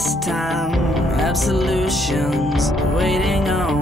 this time. Absolutions waiting on.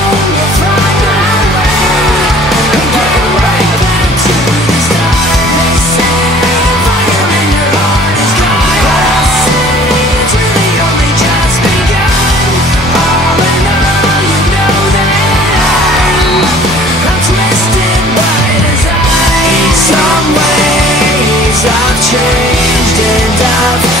changed and I've